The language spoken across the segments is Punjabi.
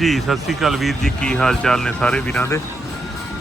ਜੀ ਸਤਿ ਸ੍ਰੀ ਅਕਾਲ ਵੀਰ ਜੀ ਕੀ ਹਾਲ ਚਾਲ ਨੇ ਸਾਰੇ ਵੀਰਾਂ ਦੇ?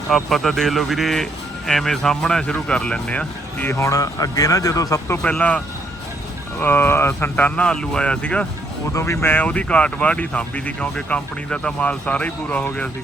ਆਪਾਂ ਤਾਂ ਦੇਖ ਲਓ ਵੀਰੇ ਐਵੇਂ ਸਾਹਮਣਾ ਸ਼ੁਰੂ ਕਰ ਲੈਂਦੇ ਆ ਕਿ ਹੁਣ ਅੱਗੇ ਨਾ ਜਦੋਂ ਸਭ ਤੋਂ ਪਹਿਲਾਂ ਅਹ, ਸੰਟਾਨਾ ਆਲੂ ਆਇਆ ਸੀਗਾ ਉਦੋਂ ਵੀ ਮੈਂ ਉਹਦੀ ਕਾਟ ਵਾਢ ਹੀ ਸਾਂਭੀ ਸੀ ਕਿਉਂਕਿ ਕੰਪਨੀ ਦਾ ਤਾਂ ਮਾਲ ਸਾਰਾ ਹੀ ਪੂਰਾ ਹੋ ਗਿਆ ਸੀ।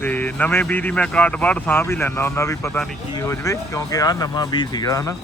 ਤੇ ਨਵੇਂ ਬੀ ਦੀ ਮੈਂ ਕਾਟ ਵਾਢ ਸਾਂਭ ਹੀ ਲੈਣਾ ਉਹਨਾਂ ਵੀ ਪਤਾ ਨਹੀਂ ਕੀ ਹੋ ਜਵੇ ਕਿਉਂਕਿ ਆਹ ਨਵਾਂ ਬੀ ਸੀਗਾ ਹਨਾ।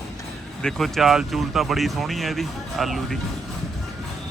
ਦੇਖੋ ਚਾਲ ਚੂਲ ਤਾਂ ਬੜੀ ਸੋਹਣੀ ਹੈ ਇਹਦੀ ਆਲੂ ਦੀ।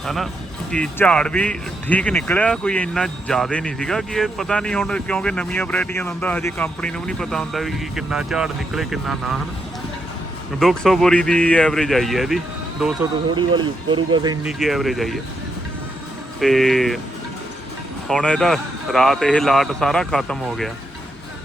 ਹਨਾ, ਕਿ ਝਾੜ ਵੀ ਠੀਕ ਨਿਕਲਿਆ, ਕੋਈ ਇੰਨਾ ਜ਼ਿਆਦਾ ਨਹੀਂ ਸੀਗਾ ਕਿ ਇਹ ਪਤਾ ਨਹੀਂ ਹੁਣ ਕਿਉਂਕਿ ਨਵੀਆਂ ਵੈਰਾਈਟੀਆਂ ਦਾ ਹੁੰਦਾ, ਹਜੇ ਕੰਪਨੀ ਨੂੰ ਵੀ ਨਹੀਂ ਪਤਾ ਹੁੰਦਾ ਵੀ ਕਿੰਨਾ ਝਾੜ ਨਿਕਲੇ, ਕਿੰਨਾ ਨਾ, ਹਨਾ। 200 ਬੋਰੀ ਦੀ ਐਵਰੇਜ ਆਈ ਹੈ ਇਹਦੀ 200 ਤੋਂ ਥੋੜੀ ਵਾਲੀ ਉੱਪਰ ਹੀ ਬਸ ਇੰਨੀ ਕੀ ਐਵਰੇਜ ਆਈ ਹੈ। ਤੇ ਹੁਣ ਇਹਦਾ ਰਾਤ ਇਹ ਲਾਟ ਸਾਰਾ ਖਤਮ ਹੋ ਗਿਆ।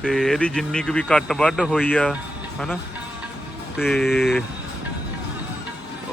ਤੇ ਇਹਦੀ ਜਿੰਨੀ ਕੁ ਵੀ ਕੱਟ ਵੱਢ ਹੋਈ ਆ, ਹਨਾ, ਤੇ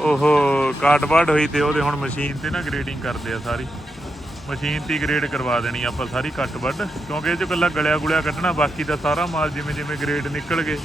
ਉਹ ਕਾਟ ਵੱਢ ਹੋਈ ਤੇ ਉਹਦੇ ਹੁਣ ਮਸ਼ੀਨ ਤੇ ਨਾ ਗ੍ਰੇਡਿੰਗ ਕਰਦੇ ਆ ਸਾਰੀ। ਮਸ਼ੀਨ ਤੇ ਗ੍ਰੇਡ ਕਰਵਾ ਦੇਣੀ ਆਪਾਂ ਸਾਰੀ ਕੱਟ ਵੱਢ, ਕਿਉਂਕਿ ਇਹ ਚ ਇਕੱਲਾ ਗਲਿਆ ਗੁਲਿਆ ਕੱਢਣਾ, ਬਾਕੀ ਦਾ ਸਾਰਾ ਮਾਲ ਜਿਵੇਂ ਜਿਵੇਂ ਗ੍ਰੇਡ ਨਿਕਲ ਗਏ,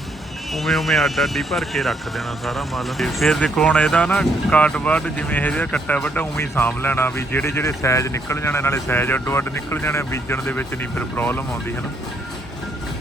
ਉਵੇਂ ਉਵੇਂ ਅੱਡ ਅੱਡੀ ਭਰ ਕੇ ਰੱਖ ਦੇਣਾ ਸਾਰਾ ਮਾਲ। ਤੇ ਫਿਰ ਦੇਖੋ ਹੁਣ ਇਹਦਾ ਨਾ ਕਾਟ ਵੱਢ ਜਿਵੇਂ ਇਹ ਜਿਹਾ ਕੱਟਾ ਵੱਡਾ, ਉਵੇਂ ਹੀ ਸਾਂਭ ਲੈਣਾ ਵੀ ਜਿਹੜੇ ਜਿਹੜੇ ਸਾਈਜ਼ ਨਿਕਲ ਜਾਣੇ, ਨਾਲੇ ਸਾਈਜ਼ ਅੱਡੋ ਅੱਡ ਨਿਕਲ ਜਾਣੇ, ਬੀਜਣ ਦੇ ਵਿੱਚ ਨਹੀਂ ਫਿਰ ਪ੍ਰੋਬਲਮ ਆਉਂਦੀ, ਹੈ ਨਾ?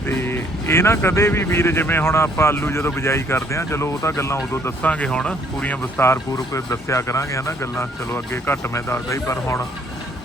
ਤੇ ਇਹ ਨਾ ਕਦੇ ਵੀ ਵੀਰ, ਜਿਵੇਂ ਹੁਣ ਆਪਾਂ ਆਲੂ ਜਦੋਂ ਬਿਜਾਈ ਕਰਦੇ ਆ ਚਲੋ ਉਹ ਤਾਂ ਗੱਲਾਂ ਉਦੋਂ ਦੱਸਾਂਗੇ ਹੁਣ, ਪੂਰੀਆਂ ਵਿਸਤਾਰ ਪੂਰਵਕ ਦੱਸਿਆ ਕਰਾਂਗੇ, ਹਨਾ? ਗੱਲਾਂ ਚਲੋ ਅੱਗੇ ਘੱਟ ਮੈਂ ਦੱਸਦਾ ਹੀ, ਪਰ ਹੁਣ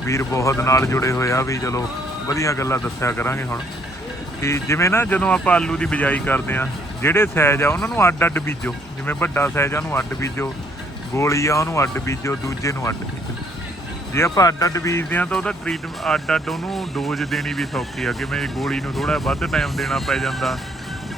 ਵੀਰ ਬਹੁਤ ਨਾਲ ਜੁੜੇ ਹੋਏ ਆ ਵੀ ਚਲੋ ਵਧੀਆ ਗੱਲਾਂ ਦੱਸਿਆ ਕਰਾਂਗੇ ਹੁਣ। ਕਿ ਜਿਵੇਂ ਨਾ ਜਦੋਂ ਆਪਾਂ ਆਲੂ ਦੀ ਬਿਜਾਈ ਕਰਦੇ ਆ ਜਿਹੜੇ ਸਾਈਜ਼ ਆ ਉਹਨਾਂ ਨੂੰ ਅੱਡ ਅੱਡ ਬੀਜੋ, ਜਿਵੇਂ ਵੱਡਾ ਸਾਈਜ਼ ਆ ਉਹਨੂੰ ਅੱਡ ਬੀਜੋ, ਗੋਲੀ ਆ ਉਹਨੂੰ ਅੱਡ ਬੀਜੋ, ਦੂਜੇ ਨੂੰ ਅੱਡ ਬੀਜੋ। ਜੇ ਆਪਾਂ ਅੱਡ ਅੱਡ ਬੀਜਦੇ ਆ ਤਾਂ ਉਹਦਾ ਟ੍ਰੀਟ ਅੱਡ ਅੱਡ ਉਹਨੂੰ ਡੋਜ਼ ਦੇਣੀ ਵੀ ਸੌਖੀ ਆ ਕਿਵੇਂ ਗੋਲੀ ਨੂੰ ਥੋੜਾ ਵੱਧ ਟਾਈਮ ਦੇਣਾ ਪੈ ਜਾਂਦਾ।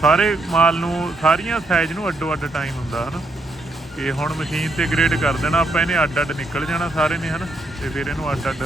ਸਾਰੇ ਮਾਲ ਨੂੰ ਸਾਰੀਆਂ ਸਾਈਜ਼ ਨੂੰ ਅੱਡੋ ਅੱਡ ਟਾਈਮ ਹੁੰਦਾ ਹਨਾ। ਤੇ ਹੁਣ ਮਸ਼ੀਨ ਤੇ ਗ੍ਰੇਡ ਕਰ ਦੇਣਾ ਆਪਾਂ ਇਹਨੇ ਅੱਡ ਅੱਡ ਨਿਕਲ ਜਾਣਾ ਸਾਰੇ ਨੇ ਹਨਾ। ਤੇ ਫਿਰ ਇਹਨੂੰ ਅੱਡ ਅੱਡ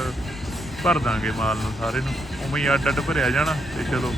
ਭਰ ਦਾਂਗੇ ਮਾਲ ਨੂੰ ਸਾਰੇ ਨੂੰ। ਉਵੇਂ ਹੀ ਅੱਡ ਅੱਡ ਭਰਿਆ ਜਾਣਾ ਤੇ ਚਲੋ।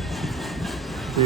ਤੇ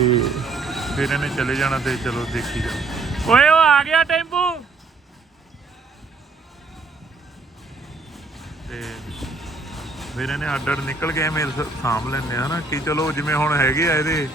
ਫਿਰ ਇਹਨੇ ਚਲੇ ਜਾਣਾ ਤੇ ਚਲੋ ਦੇਖੀ ਜਾਓ। ਓਏ ਉਹ ਆ ਗਿਆ ਟੈਂਪੂ! ਤੇ ਫਿਰ ਇਹਨੇ ਅੱਡ ਅੱਡ ਨਿਕਲ ਗਏ ਮੇਰੇ ਸ- ਸਾਂਭ ਲੈਂਦੇ ਆ, ਹਨਾ? ਕਿ ਚਲੋ ਜਿਵੇਂ ਹੁਣ ਹੈਗੇ ਆ ਇਹਦੇ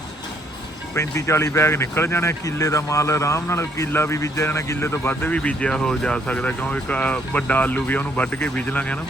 35 40 ਬੈਗ ਨਿਕਲ ਜਾਣੇ ਕਿੱਲੇ ਦਾ ਮਾਲ, ਆਰਾਮ ਨਾਲ ਕਿੱਲਾ ਵੀ ਬੀਜਿਆ ਜਾਣਾ, ਕਿੱਲੇ ਤੋਂ ਵੱਧ ਵੀ ਬੀਜਿਆ ਹੋ ਜਾ ਸਕਦਾ, ਕਿਉਂਕਿ ਵੱਡਾ ਆਲੂ ਵੀ ਉਹਨੂੰ ਵੱਢ ਕੇ ਬੀਜ ਲਾਂਗੇ ਨਾ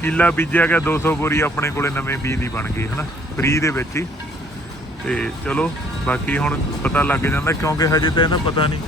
ਕਿੱਲਾ ਬੀਜਿਆ ਗਿਆ 200 ਬੋਰੀ ਆਪਣੇ ਕੋਲੇ ਨਵੇਂ ਬੀਜ ਦੀ ਬਣ ਗਈ, ਹਨਾ? ਫ੍ਰੀ ਦੇ ਵਿੱਚ ਹੀ। ਤੇ ਚਲੋ, ਬਾਕੀ ਹੁਣ ਪਤਾ ਲੱਗ ਜਾਂਦਾ, ਕਿਉਂਕਿ ਹਜੇ ਤਾਂ ਇਹਦਾ ਪਤਾ ਨਹੀਂ।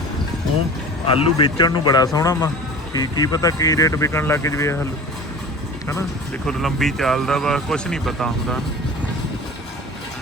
ਉਹ ਆਲੂ ਵੇਚਣ ਨੂੰ ਬੜਾ ਸੋਹਣਾ ਵਾ। ਕੀ ਕੀ ਪਤਾ ਕੀ ਰੇਟ ਵਿਕਣ ਲੱਗ ਜਵੇ ਆਲੂ। ਹਨਾ? ਦੇਖੋ, ਲੰਬੀ ਚੱਲਦਾ ਵਾ ਕੁਝ ਨਹੀਂ ਪਤਾ ਹੁੰਦਾ।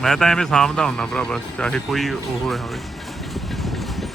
ਮੈਂ ਤਾਂ ਐਵੇਂ ਸਾਂਭਦਾ ਹੁੰਦਾ ਭਰਾ ਬਸ ਚਾਹੇ ਕੋਈ ਉਹ ਹੋਵੇ।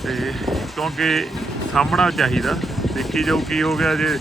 ਤੇ ਕਿਉਂਕਿ ਸਾਹਮਣਾ ਚਾਹੀਦਾ। ਦੇਖੀ ਜਾਓ ਕੀ ਹੋ ਗਿਆ ਜੇ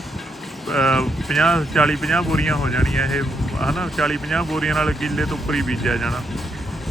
50 40 50 ਬੋਰੀਆਂ ਹੋ ਜਾਣੀਆਂ ਇਹ, ਹਨਾ? 40 50 ਬੋਰੀਆਂ ਨਾਲ ਕਿੱਲੇ ਤੋਂ ਉੱਪਰ ਹੀ ਬੀਜਿਆ ਜਾਣਾ।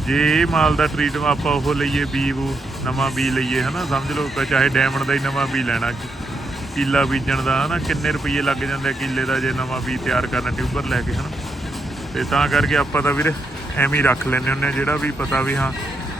ਜੇ ਇਹ ਮਾਲ ਦਾ ਟ੍ਰੀਟ ਆਪਾਂ ਉਹ ਲਈਏ ਬੀ ਬੂ ਨਵਾਂ ਬੀ ਲਈਏ, ਹਨਾ? ਸਮਝ ਲਓ, ਚਾਹੇ ਡਾਇਮੰਡ ਦਾ ਹੀ ਨਵਾਂ ਬੀ ਲੈਣਾ। ਕਿੱਲਾ ਬੀਜਣ ਦਾ, ਹਨਾ? ਕਿੰਨੇ ਰੁਪਏ ਲੱਗ ਜਾਂਦੇ ਕਿੱਲੇ ਦਾ ਜੇ ਨਵਾਂ ਬੀ ਤਿਆਰ ਕਰਨਾ ਟਿਊਬਰ ਲੈ ਕੇ, ਹਨਾ? ਤੇ ਤਾਂ ਕਰਕੇ ਆਪਾਂ ਤਾਂ ਵੀਰ ਐਵੇਂ ਹੀ ਰੱਖ ਲੈਂਦੇ ਹੁੰਦੇ ਆ, ਜਿਹੜਾ ਵੀ ਪਤਾ ਵੀ ਹਾਂ।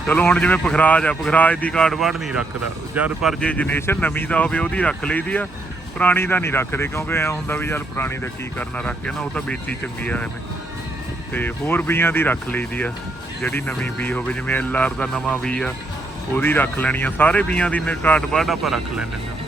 ਚਲੋ ਹੁਣ ਜਿਵੇਂ ਪਖਰਾਜ ਆ, ਪਖਰਾਜ ਦੀ ਕਾਰਡ ਵਾੜ ਨਹੀਂ ਰੱਖਦਾ। ਜਦ ਪਰ ਜੇ ਜਨਰੇਸ਼ਨ ਨਵੀਂ ਦਾ ਹੋਵੇ, ਉਹਦੀ ਰੱਖ ਲਈਦੀ ਆ, ਪੁਰਾਣੀ ਦਾ ਨਹੀਂ ਰੱਖਦੇ, ਕਿਉਂਕਿ ਐ ਹੁੰਦਾ ਵੀ ਯਾਰ ਪੁਰਾਣੀ ਦਾ ਕੀ ਕਰਨਾ ਰੱਖ ਕੇ ਨਾ, ਉਹ ਤਾਂ ਬੇਟੀ ਚੰਗੀ ਆ ਐਵੇਂ। ਤੇ ਹੋਰ ਬੀਆਂ ਦੀ ਰੱਖ ਲਈਦੀ ਆ, ਜਿਹੜੀ ਨਵੀਂ ਬੀ ਹੋਵੇ, ਜਿਵੇਂ ਐਲ ਆਰ ਦਾ ਨਵਾਂ ਬੀ ਆ, ਉਹਦੀ ਰੱਖ ਲੈਣੀ ਆ। ਸਾਰੇ ਬੀਆਂ ਦੀ ਕਾਰਡ ਵਾੜ ਆਪਾਂ ਰੱਖ ਲੈਂਦੇ ਨੇ ਆ।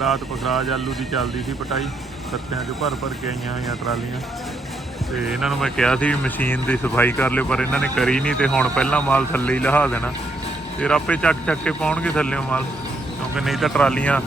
ਰਾਤ ਪਖਰਾਜ ਆਲੂ ਦੀ ਚੱਲਦੀ ਸੀ ਪਟਾਈ। ਸੱਤਿਆਂ 'ਚ ਭਰ ਭਰ ਕੇ ਆਈਆਂ ਹੋਈਆਂ ਟਰਾਲੀਆਂ। ਤੇ ਇਹਨਾਂ ਨੂੰ ਮੈਂ ਕਿਹਾ ਸੀ ਵੀ ਮਸ਼ੀਨ ਦੀ ਸਫ਼ਾਈ ਕਰ ਲਿਓ, ਪਰ ਇਹਨਾਂ ਨੇ ਕਰੀ ਨਹੀਂ ਤੇ ਹੁਣ ਪਹਿਲਾਂ ਮਾਲ ਥੱਲੇ ਹੀ ਲਹਾ ਦੇਣਾ। ਫਿਰ ਆਪੇ ਚੱਕ ਚੱਕ ਕੇ ਪਾਉਣਗੇ ਥੱਲੇੋਂ ਮਾਲ, ਕਿਉਂਕਿ ਨਹੀਂ ਤਾਂ ਟਰਾਲੀਆਂ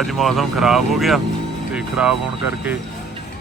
ਅੱਜ ਮੌਸਮ ਖਰਾਬ ਹੋ ਗਿਆ ਤੇ ਖਰਾਬ ਹੋਣ ਕਰਕੇ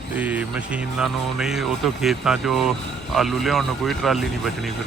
ਤੇ ਮਸ਼ੀਨਾਂ ਨੂੰ ਨਹੀਂ, ਉਹ ਤੋਂ ਖੇਤਾਂ 'ਚੋਂ ਆਲੂ ਲਿਆਉਣ ਨੂੰ ਕੋਈ ਟਰਾਲੀ ਨਹੀਂ ਬਚਣੀ ਫਿਰ।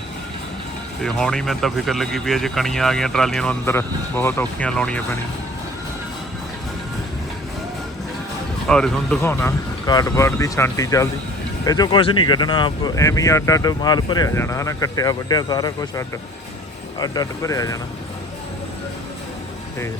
ਤੇ ਹੁਣ ਹੀ ਮੈਨੂੰ ਤਾਂ ਫਿਕਰ ਲੱਗੀ ਵੀ ਅਜੇ ਕਣੀਆਂ ਆ ਗਈਆਂ, ਟਰਾਲੀਆਂ ਨੂੰ ਅੰਦਰ ਬਹੁਤ ਔਖੀਆਂ ਲਾਉਣੀਆਂ ਪੈਣੀਆਂ। ਔਰ ਤੁਹਾਨੂੰ ਦਿਖਾਉਣਾ ਕਾਟਪਾਟ ਦੀ ਛਾਂਟੀ ਚੱਲਦੀ। ਇਹ ਚੋਂ ਕੁਝ ਨਹੀਂ ਕੱਢਣਾ ਐਵੇਂ ਹੀ ਅੱਡ ਅੱਡ ਮਾਲ ਭਰਿਆ ਜਾਣਾ, ਹਨਾ? ਕੱਟਿਆ, ਵੱਢਿਆ, ਸਾਰਾ ਕੁਝ ਅੱਡ ਅੱਡ ਅੱਡ ਭਰਿਆ ਜਾਣਾ। ਤੇ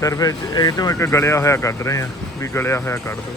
ਸਿਰਫ ਇਹ ਤੋਂ ਇੱਕ ਗਲਿਆ ਹੋਇਆ ਕੱਢ ਰਹੇ ਆ, ਵੀ ਗਲਿਆ ਹੋਇਆ ਕੱਢ ਦੋ।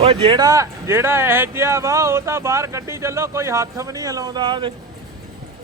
ਓ ਜਿਹੜਾ ਜਿਹੜਾ ਇਹ ਜਿਹਾ ਵਾ, ਉਹ ਤਾਂ ਬਾਹਰ ਕੱਢੀ ਚੱਲੋ, ਕੋਈ ਹੱਥ ਵੀ ਨਹੀਂ ਹਿਲਾਉਂਦਾ ਆ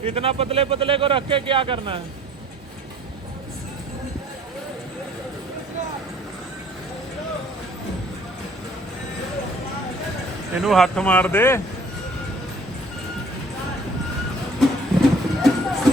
इतना पतले पतले को रख के क्या करना है ਇਹਨੂੰ ਹੱਥ ਮਾਰ ਦੇ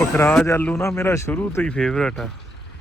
ਪਖਰਾਜ ਆਲੂ ਨਾ ਮੇਰਾ ਸ਼ੁਰੂ ਤੋਂ ਹੀ ਫੇਵਰਟ ਆ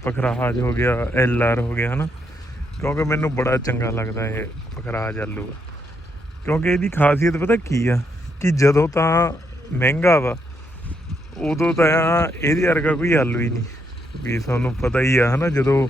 ਪਖਰਾਜ ਹੋ ਗਿਆ ਐਲ ਆਰ ਹੋ ਗਿਆ ਹਨਾ ਕਿਉਂਕਿ ਮੈਨੂੰ ਬੜਾ ਚੰਗਾ ਲੱਗਦਾ ਇਹ ਪਖਰਾਜ ਆਲੂ ਕਿਉਂਕਿ ਇਹਦੀ ਖਾਸੀਅਤ ਪਤਾ ਕੀ ਆ ਕਿ ਜਦੋਂ ਤਾਂ ਮਹਿੰਗਾ ਵਾ ਉਦੋਂ ਤਾਂ ਇਹਦੇ ਵਰਗਾ ਕੋਈ ਆਲੂ ਹੀ ਨਹੀਂ। ਵੀ ਸਾਨੂੰ ਪਤਾ ਹੀ ਆ, ਹਨਾ, ਜਦੋਂ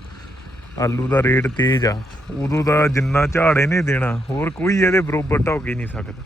ਆਲੂ ਦਾ ਰੇਟ ਤੇਜ਼ ਆ, ਉਦੋਂ ਦਾ ਜਿੰਨਾ ਝਾੜ ਇਹਨੇ ਦੇਣਾ, ਹੋਰ ਕੋਈ ਇਹਦੇ ਬਰੋਬਰ ਢੋਕ ਹੀ ਨਹੀਂ ਸਕਦਾ।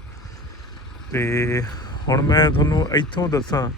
ਤੇ ਹੁਣ ਮੈਂ ਤੁਹਾਨੂੰ ਇੱਥੋਂ ਦੱਸਾਂ,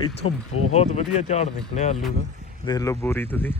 ਇੱਥੋਂ ਬਹੁਤ ਵਧੀਆ ਝਾੜ ਨਿਕਲਿਆ ਆਲੂ ਦਾ। ਦੇਖ ਲਓ ਬੋਰੀ ਤੁਸੀਂ।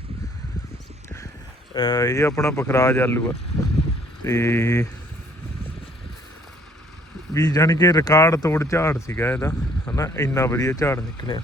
ਇਹ ਆਪਣਾ ਪਖਰਾਜ ਆਲੂ ਆ। ਤੇ ਵੀ ਜਾਣੀ ਕਿ ਰਿਕਾਰਡ ਤੋੜ ਝਾੜ ਸੀਗਾ ਇਹਦਾ, ਹਨਾ? ਇੰਨਾ ਵਧੀਆ ਝਾੜ ਨਿਕਲਿਆ।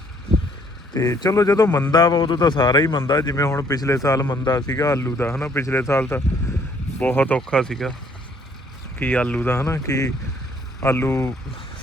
ਤੇ ਚਲੋ ਜਦੋਂ ਮੰਦਾ ਵਾ, ਉਦੋਂ ਤਾਂ ਸਾਰਾ ਹੀ ਮੰਦਾ, ਜਿਵੇਂ ਹੁਣ ਪਿਛਲੇ ਸਾਲ ਮੰਦਾ ਸੀਗਾ ਆਲੂ ਦਾ, ਹਨਾ? ਪਿਛਲੇ ਸਾਲ ਤਾਂ ਬਹੁਤ ਔਖਾ ਸੀਗਾ। ਕਿ ਆਲੂ ਦਾ, ਹਨਾ? ਕਿ ਆਲੂ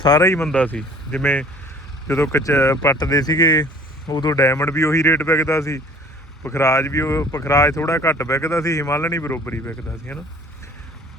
ਸਾਰਾ ਹੀ ਮੰਦਾ ਸੀ। ਜਿਵੇਂ ਜਦੋਂ ਕਚ ਪੱਟਦੇ ਸੀਗੇ, ਉਦੋਂ ਡਾਇਮੰਡ ਵੀ ਉਹੀ ਰੇਟ ਵਿਕਦਾ ਸੀ। ਪਖਰਾਜ ਵੀ ਉਹ, ਪਖਰਾਜ ਥੋੜਾ ਘੱਟ ਵਿਕਦਾ ਸੀ ਹਿਮਾਲਯਨੀ ਬਰੋਬਰ ਹੀ ਵਿਕਦਾ ਸੀ, ਹਨਾ?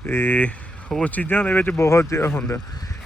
ਤੇ ਉਸ ਚੀਜ਼ਾਂ ਦੇ ਵਿੱਚ ਬਹੁਤ ਹੁੰਦਾ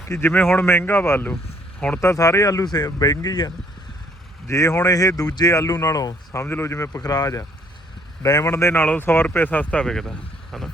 ਕਿ ਜਿਵੇਂ ਹੁਣ ਮਹਿੰਗਾ ਵਾ ਆਲੂ ਹੁਣ ਤਾਂ ਸਾਰੇ ਆਲੂ ਸੇ ਮਹਿੰਗੇ ਹੀ ਆ ਜੇ ਹੁਣ ਇਹ ਦੂਜੇ ਆਲੂ ਨਾਲੋਂ ਸਮਝ ਲਓ ਜਿਵੇਂ ਪਖਰਾਜ ਆ ਡਾਇਮੰਡ ਦੇ ਨਾਲੋਂ 100 ਰੁਪਏ ਸਸਤਾ ਵਿਕਦਾ ਹਨਾ?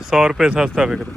100 ਰੁਪਏ ਸਸਤਾ ਵਿਕਦਾ।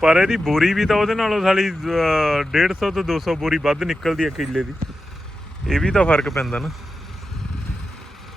ਪਰ ਇਹਦੀ ਬੋਰੀ ਵੀ ਤਾਂ ਉਹਦੇ ਨਾਲੋਂ ਸਾਲੀ ਅਹ, 150 ਤੋਂ 200 ਬੋਰੀ ਵੱਧ ਨਿਕਲਦੀ ਆ ਕਿੱਲੇ ਦੀ। ਇਹ ਵੀ ਤਾਂ ਫ਼ਰਕ ਪੈਂਦਾ ਨਾ।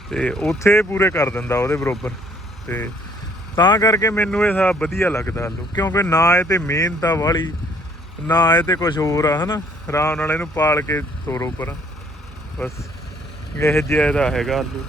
ਤੇ ਉੱਥੇ ਪੂਰੇ ਕਰ ਦਿੰਦਾ ਉਹਦੇ ਬਰੋਬਰ। ਤੇ ਤਾਂ ਕਰਕੇ ਮੈਨੂੰ ਇਹ ਸਾ ਵਧੀਆ ਲੱਗਦਾ ਆਲੂ ਕਿਉਂਕਿ ਨਾ ਇਹ ਤੇ ਮਿਹਨਤ ਆ ਵਾਲੀ, ਨਾ ਇਹ ਤੇ ਕੁਝ ਹੋਰ ਆ, ਹਨਾ? ਆਰਾਮ ਨਾਲ ਇਹਨੂੰ ਪਾਲ ਕੇ ਤੋਰੋ ਪਰ ਬਸ, ਇਹ ਜਿਹਾ ਇਹਦਾ ਹੈਗਾ ਆਲੂ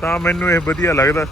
ਤਾਂ ਮੈਨੂੰ ਇਹ ਵਧੀਆ ਲੱਗਦਾ।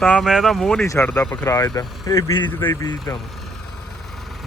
ਤਾਂ ਮੈਂ ਇਹਦਾ ਮੂੰਹ ਨਹੀਂ ਛੱਡਦਾ ਪਖਰਾਜ ਦਾ। ਇਹ ਬੀਜ ਦਾ ਹੀ ਬੀਜਦਾ ਮੈਂ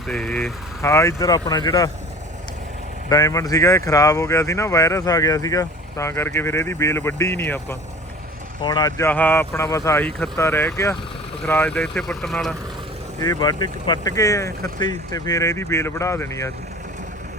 ਤੇ ਹਾਂ ਇੱਧਰ ਆਪਣਾ ਜਿਹੜਾ ਡਾਇਮੰਡ ਸੀਗਾ, ਇਹ ਖਰਾਬ ਹੋ ਗਿਆ ਸੀ ਨਾ ਵਾਇਰਸ ਆ ਗਿਆ ਸੀਗਾ। ਤਾਂ ਕਰਕੇ ਫਿਰ ਇਹਦੀ ਬੇਲ ਵੱਢੀ ਨਹੀਂ ਆਪਾਂ। ਹੁਣ ਅੱਜ ਆਹ ਆਪਣਾ ਬਸ ਆਹੀ ਖੱਤਾ ਰਹਿ ਗਿਆ ਪਖਰਾਜ ਦਾ ਇੱਥੇ ਪੱਟਣ ਵਾਲਾ। ਇਹ ਵੱਢ ਕੇ ਪੱਟ ਕੇ ਖੱਤੇ ਹੀ ਤੇ ਫਿਰ ਇਹਦੀ ਬੇਲ ਵਢਾ ਦੇਣੀ ਅੱਜ।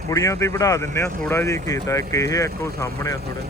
ਬੁੜੀਆਂ ਤੇ ਹੀ ਵਢਾ ਦਿੰਨੇ ਆ ਥੋੜਾ ਜਿਹਾ ਖੇਤ ਆ, ਇੱਕ ਇਹ ਇੱਕ ਉਹ ਸਾਹਮਣੇ ਆ ਥੋੜਾ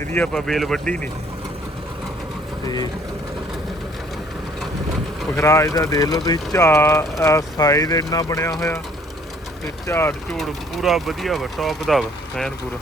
ਇਹਦੀ ਆਪਾਂ ਬੇਲ ਵੱਢੀ ਨਹੀਂ ਤੇ ਪਖਰਾਜ ਦਾ ਦੇਖ ਲਓ ਤੁਸੀਂ, ਝਾ ਸਾਈਜ਼ ਇੰਨਾ ਬਣਿਆ ਹੋਇਆ ਤੇ ਝਾੜ ਝੂੜ ਪੂਰਾ ਵਧੀਆ ਵਾ ਟੌਪ ਦਾ ਵਾ, ਐਨ ਪੂਰਾ।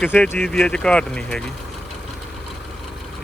ਕਿਸੇ ਚੀਜ਼ ਦੀ ਇਹ ਚ ਘਾਟ ਨਹੀਂ ਹੈਗੀ।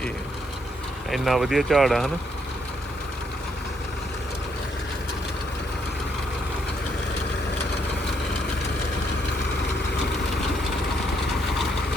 ਇਹ ਇੰਨਾ ਵਧੀਆ ਝਾੜ ਆ ਹਨਾ?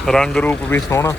ਰੰਗ ਰੂਪ ਵੀ ਸੋਹਣਾ।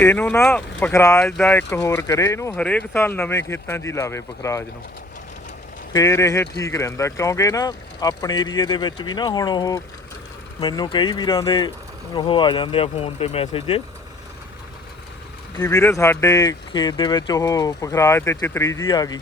ਇਹਨੂੰ ਨਾ ਪਖਰਾਜ ਦਾ ਇੱਕ ਹੋਰ ਕਰੇ, ਇਹਨੂੰ ਹਰੇਕ ਸਾਲ ਨਵੇਂ ਖੇਤਾਂ 'ਚ ਹੀ ਲਾਵੇ ਪਖਰਾਜ ਨੂੰ। ਫੇਰ ਇਹ ਠੀਕ ਰਹਿੰਦਾ, ਕਿਉਂਕਿ ਨਾ ਆਪਣੇ ਏਰੀਏ ਦੇ ਵਿੱਚ ਵੀ ਨਾ ਹੁਣ ਉਹ ਮੈਨੂੰ ਕਈ ਵੀਰਾਂ ਦੇ ਉਹ ਆ ਜਾਂਦੇ ਆ ਫੋਨ ਤੇ ਮੈਸੇਜ। ਕਿ ਵੀਰੇ ਸਾਡੇ ਖੇਤ ਦੇ ਵਿੱਚ ਉਹ ਪਖਰਾਜ ਤੇ ਚਿਤਰੀ ਜੀ ਆ ਗਈ।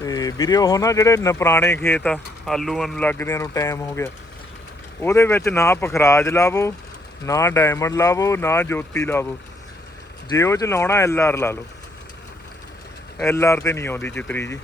ਤੇ ਵੀਰੇ ਉਹ ਨਾ ਜਿਹੜੇ ਨਪਰਾਣੇ ਖੇਤ ਆ ਆਲੂਆਂ ਨੂੰ ਲੱਗਦਿਆਂ ਨੂੰ ਟਾਈਮ ਹੋ ਗਿਆ, ਉਹਦੇ ਵਿੱਚ ਨਾ ਪਖਰਾਜ ਲਾਵੋ ਨਾ ਡਾਇਮੰਡ ਲਾਵੋ, ਨਾ ਜੋਤੀ ਲਾਵੋ। ਜੇ ਉਹ ਚ ਲਾਉਣਾ ਐਲ ਆਰ ਲਾ ਲਓ। ਐਲ ਆਰ ਤੇ ਨਹੀਂ ਆਉਂਦੀ ਚਿਤਰੀ ਜੀ।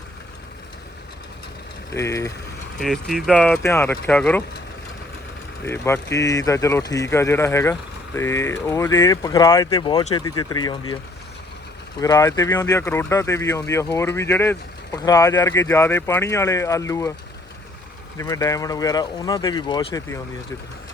ਤੇ ਇਸ ਚੀਜ਼ ਦਾ ਧਿਆਨ ਰੱਖਿਆ ਕਰੋ। ਤੇ ਬਾਕੀ ਤਾਂ ਚਲੋ ਠੀਕ ਆ ਜਿਹੜਾ ਹੈਗਾ। ਤੇ ਉਹ ਜੇ ਪਖਰਾਜ ਤੇ ਬਹੁਤ ਛੇਤੀ ਚਿਤਰੀ ਆਉਂਦੀ ਆ। ਪਖਰਾਜ ਤੇ ਵੀ ਆਉਂਦੀ ਆ, ਕਰੋਡਾ ਤੇ ਵੀ ਆਉਂਦੀ ਆ। ਹੋਰ ਵੀ ਜਿਹੜੇ ਪਖਰਾਜ ਵਰਗੇ ਜ਼ਿਆਦੇ ਪਾਣੀ ਵਾਲੇ ਆਲੂ ਆ, ਜਿਵੇਂ ਡਾਇਮੰਡ ਵਗੈਰਾ, ਉਹਨਾਂ ਤੇ ਵੀ ਬਹੁਤ ਛੇਤੀ ਆਉਂਦੀ ਆ ਚਿਤਰੀ।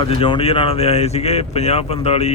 ਅੱਜ ਜੌਂਡੀਆਂ ਰਾਣਾ ਦੇ ਆਏ ਸੀਗੇ 50 45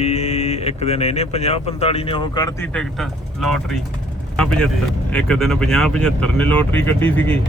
ਇੱਕ ਦਿਨ ਇਹਨੇ 50 45 ਨੇ ਉਹ ਕੱਢਤੀ ਟਿਕਟ ਲੋਟਰੀ। 75 ਇੱਕ ਦਿਨ 50 75 ਨੇ ਲੋਟਰੀ ਕੱਢੀ ਸੀਗੀ,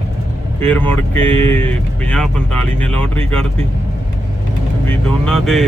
ਫੇਰ ਮੁੜ ਕੇ 50 45 ਨੇ ਲੋਟਰੀ ਕੱਢਤੀ। ਵੀ ਦੋਨਾਂ ਦੇ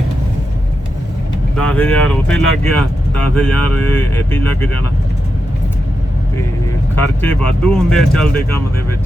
10000 ਉਤੇ ਲੱਗ ਗਿਆ 10000 ਇੱਥੇ ਹੀ ਲੱਗ ਜਾਣਾ। ਤੇ ਖਰਚੇ ਵਾਧੂ ਹੁੰਦੇ ਆ ਚੱਲਦੇ ਕੰਮ ਦੇ ਵਿੱਚ।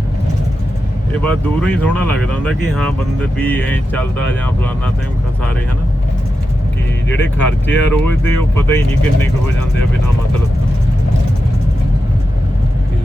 ਇਹ ਬਸ ਦੂਰੋਂ ਹੀ ਸੋਹਣਾ ਲੱਗਦਾ ਹੁੰਦਾ ਕਿ ਹਾਂ ਬੰਦੇ ਵੀ ਐ ਚੱਲਦਾ ਜਾਂ ਫਲਾਨਾ ਤੇ ਖਸਾਰੇ, ਹਨਾ? ਕਿ ਜਿਹੜੇ ਖਰਚੇ ਆ ਰੋਜ਼ ਦੇ, ਉਹ ਪਤਾ ਹੀ ਨਹੀਂ ਕਿੰਨੇ ਕੁ ਹੋ ਜਾਂਦੇ ਆ ਬਿਨਾ ਮਤਲਬ ਕਿ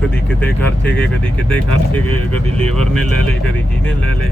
ਕਦੀ ਕਿਤੇ ਖਰਚੇ ਗਏ, ਕਦੀ ਕਿਤੇ ਖਰਚੇ ਗਏ, ਕਦੀ ਲੇਬਰ ਨੇ ਲੈ ਲਏ, ਕਦੀ ਕਿਹਨੇ ਲੈ ਲਏ।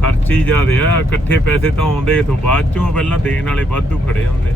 ਖਰਚੇ ਹੀ ਜ਼ਿਆਦੇ ਆ, ਇਕੱਠੇ ਪੈਸੇ ਤਾਂ ਆਉਂਦੇ ਤੋਂ ਬਾਅਦ ਚੋਂ, ਪਹਿਲਾਂ ਦੇਣ ਵਾਲੇ ਵਾਧੂ ਖੜੇ ਹੁੰਦੇ।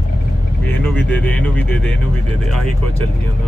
ਵੀ ਇਹਨੂੰ ਵੀ ਦੇ ਦੇ, ਇਹਨੂੰ ਵੀ ਦੇ ਦੇ, ਇਹਨੂੰ ਵੀ ਦੇ ਦੇ, ਆਹੀ ਕੁਝ ਚੱਲੀ ਜਾਂਦਾ।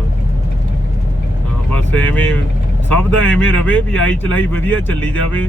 ਹਾਂ, ਬਸ ਐਵੇਂ ਸਭ ਦਾ ਐਵੇਂ ਰਵੇ ਵੀ ਆਈ ਚਲਾਈ ਵਧੀਆ ਚੱਲੀ ਜਾਵੇ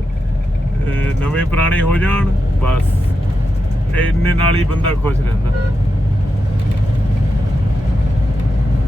ਨਵੇਂ ਪੁਰਾਣੇ ਹੋ ਜਾਣ, ਬਸ। ਇੰਨੇ ਨਾਲ ਹੀ ਬੰਦਾ ਖੁਸ਼ ਰਹਿੰਦਾ।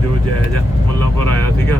ਜੋ ਜਾਇਜ਼ ਆ, ਮੁੱਲਾਂਪੁਰ ਆਇਆ ਸੀਗਾ।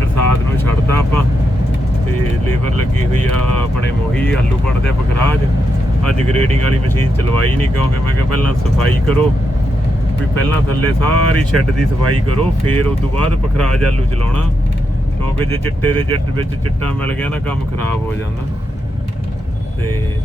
ਪ੍ਰਸਾਦ ਨੂੰ ਛੱਡਦਾ ਆਪਾਂ, ਤੇ ਲੇਬਰ ਲੱਗੀ ਹੋਈ ਆ ਆਪਣੇ ਮੋਹੀ, ਆਲੂ ਪੜਦੇ ਬਖਰਾਜ ਅੱਜ ਗ੍ਰੇਡਿੰਗ ਵਾਲੀ ਮਸ਼ੀਨ ਚਲਵਾਈ ਨਹੀਂ ਕਿਉਂਕਿ ਮੈਂ ਕਿਹਾ ਪਹਿਲਾਂ ਸਫ਼ਾਈ ਕਰੋ, ਵੀ ਪਹਿਲਾਂ ਥੱਲੇ ਸਾਰੀ ਸ਼ੈੱਡ ਦੀ ਸਫ਼ਾਈ ਕਰੋ, ਫੇਰ ਉਸ ਤੋਂ ਬਾਅਦ ਪਖਰਾਜ ਆਲੂ ਚਲਾਉਣਾ। ਕਿਉਂਕਿ ਜੇ ਚਿੱਟੇ ਦੇ ਜੱਟ ਵਿੱਚ ਚਿੱਟਾ ਮਿਲ ਗਿਆ ਨਾ ਕੰਮ ਖਰਾਬ ਹੋ ਜਾਂਦਾ। ਤੇ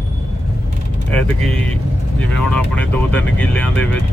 ਐਤਕੀ ਜਿਵੇਂ ਹੁਣ ਆਪਣੇ 2-3 ਕਿੱਲਿਆਂ ਦੇ ਵਿੱਚ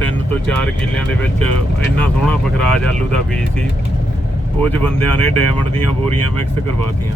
3 ਤੋਂ 4 ਕਿੱਲਿਆਂ ਦੇ ਵਿੱਚ ਇੰਨਾ ਸੋਹਣਾ ਪਖਰਾਜ ਆਲੂ ਦਾ ਬੀਜ ਸੀ ਉਹ ਚ ਬੰਦਿਆਂ ਨੇ ਡਾਇਮੰਡ ਦੀਆਂ ਬੋਰੀਆਂ ਮਿਕਸ ਕਰਵਾਤੀਆਂ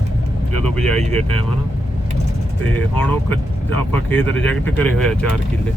ਜਦੋਂ ਬਿਜਾਈ ਦੇ ਟਾਈਮ ਹਨਾ। ਤੇ ਹੁਣ ਉਹ ਕੱਚ- ਆਪਾਂ ਖੇਤ ਰਿਜੈਕਟ ਕਰੇ ਹੋਇਆ 4 ਕਿੱਲੇ।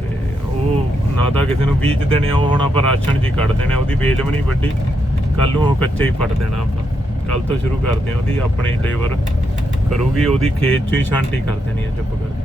ਤੇ ਉਹ ਨਾ ਤਾਂ ਕਿਸੇ ਨੂੰ ਬੀਜ ਦੇਣੇ ਆ, ਉਹ ਹੁਣ ਆਪਾਂ ਰਾਸ਼ਨ ਜੀ ਕੱਢ ਦੇਣੇ ਆ, ਉਹਦੀ ਬੇਲ ਵੀ ਨਹੀਂ ਵੱਡੀ ਕੱਲ ਨੂੰ ਉਹ ਕੱਚਾ ਹੀ ਪੱਟ ਦੇਣਾ ਆਪਾਂ। ਕੱਲ ਤੋਂ ਸ਼ੁਰੂ ਕਰਦੇ ਆ ਉਹਦੀ ਆਪਣੀ ਲੇਬਰ ਕਰੂਗੀ, ਉਹਦੀ ਖੇਤ 'ਚ ਹੀ ਛਾਂਟੀ ਕਰ ਦੇਣੀ ਆ ਚੁੱਪ ਕਰਕੇ।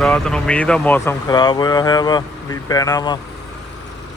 ਰਾਤ ਨੂੰ ਮੀਂਹ ਦਾ ਮੌਸਮ ਖਰਾਬ ਹੋਇਆ ਹੋਇਆ ਵਾ, ਵੀ ਪੈਣਾ ਵਾ।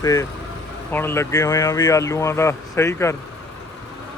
ਤੇ ਹੁਣ ਲੱਗੇ ਹੋਏ ਆ ਵੀ ਆਲੂਆਂ ਦਾ ਸਹੀ ਕਰ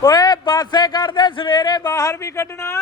ਓਏ, ਪਾਸੇ ਕਰਦੇ ਸਵੇਰੇ ਬਾਹਰ ਵੀ ਕੱਢਣਾ।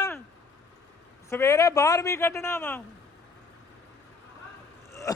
ਸਵੇਰੇ ਬਾਹਰ ਵੀ ਕੱਢਣਾ ਵਾ।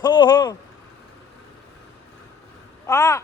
ਓਹੋ। ਆ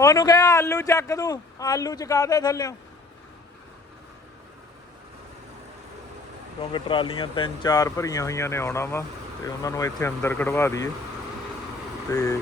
ਉਹਨੂੰ ਕਹੇ, ਆਲੂ ਚੱਕ ਦੂ ਆਲੂ ਚਕਾ ਦੇ ਥੱਲਿਓ? ਕਿਉਂਕਿ ਟਰਾਲੀਆਂ ਤਿੰਨ ਚਾਰ ਭਰੀਆਂ ਹੋਈਆਂ ਨੇ ਆਉਣਾ ਵਾ, ਤੇ ਉਹਨਾਂ ਨੂੰ ਇੱਥੇ ਅੰਦਰ ਕਢਵਾ ਦਈਏ। ਤੇ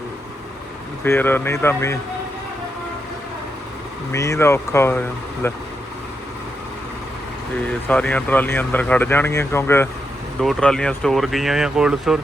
ਫੇਰ ਨਹੀਂ ਤਾਂ ਮੀਂਹ ਮੀਂਹ ਦਾ ਔਖਾ ਹੋ ਜਾਂਦਾ ਲੈ। ਤੇ ਸਾਰੀਆਂ ਟਰਾਲੀਆਂ ਅੰਦਰ ਖੜ ਜਾਣਗੀਆਂ, ਕਿਉਂਕਿ ਦੋ ਟਰਾਲੀਆਂ ਸਟੋਰ ਗਈਆਂ ਹੋਈਆਂ ਕੋਲਡ ਸਟੋਰ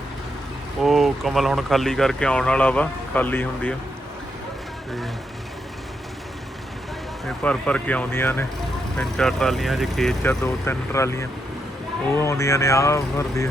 ਉਹ ਕਮਲ ਹੁਣ ਖਾਲੀ ਕਰਕੇ ਆਉਣ ਵਾਲਾ ਵਾ, ਖਾਲੀ ਹੁੰਦੀ ਆ। ਤੇ ਇਹ ਭਰ ਭਰ ਕੇ ਆਉਂਦੀਆਂ ਨੇ। ਤਿੰਨ ਚਾਰ ਟਰਾਲੀਆਂ ਜੇ ਖੇਤ ਚ ਆ, ਦੋ ਤਿੰਨ ਟਰਾਲੀਆਂ ਉਹ ਆਉਂਦੀਆਂ ਨੇ ਆ ਭਰਦੀ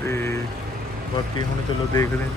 ਤੇ ਬਾਕੀ ਹੁਣ ਚਲੋ ਦੇਖਦੇ ਹਾਂ।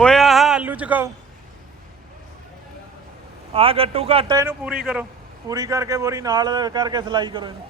ਓਏ ਆਹ ਆਲੂ ਚਕਾਓ। ਆ ਗੱਟੂ ਘੱਟ ਇਹਨੂੰ ਪੂਰੀ ਕਰੋ। ਪੂਰੀ ਕਰਕੇ ਬੋਰੀ ਨਾਲ ਕਰਕੇ ਸਲਾਈ ਕਰੋ ਇਹਨੂੰ।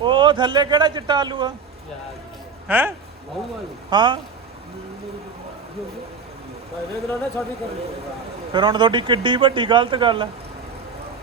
ਉਹ ਥੱਲੇ ਕਿਹੜਾ ਚਿੱਟਾ ਆਲੂ ਆ? ਹੈ? ਹਾਂ। ਫਿਰ ਹੁਣ ਤੁਹਾਡੀ ਕਿੱਡੀ ਵੱਡੀ ਗਲਤ ਗੱਲ ਹੈ।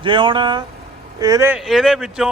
ਜੇ ਹੁਣ ਇਹਦੇ ਇਹਦੇ ਵਿੱਚੋਂ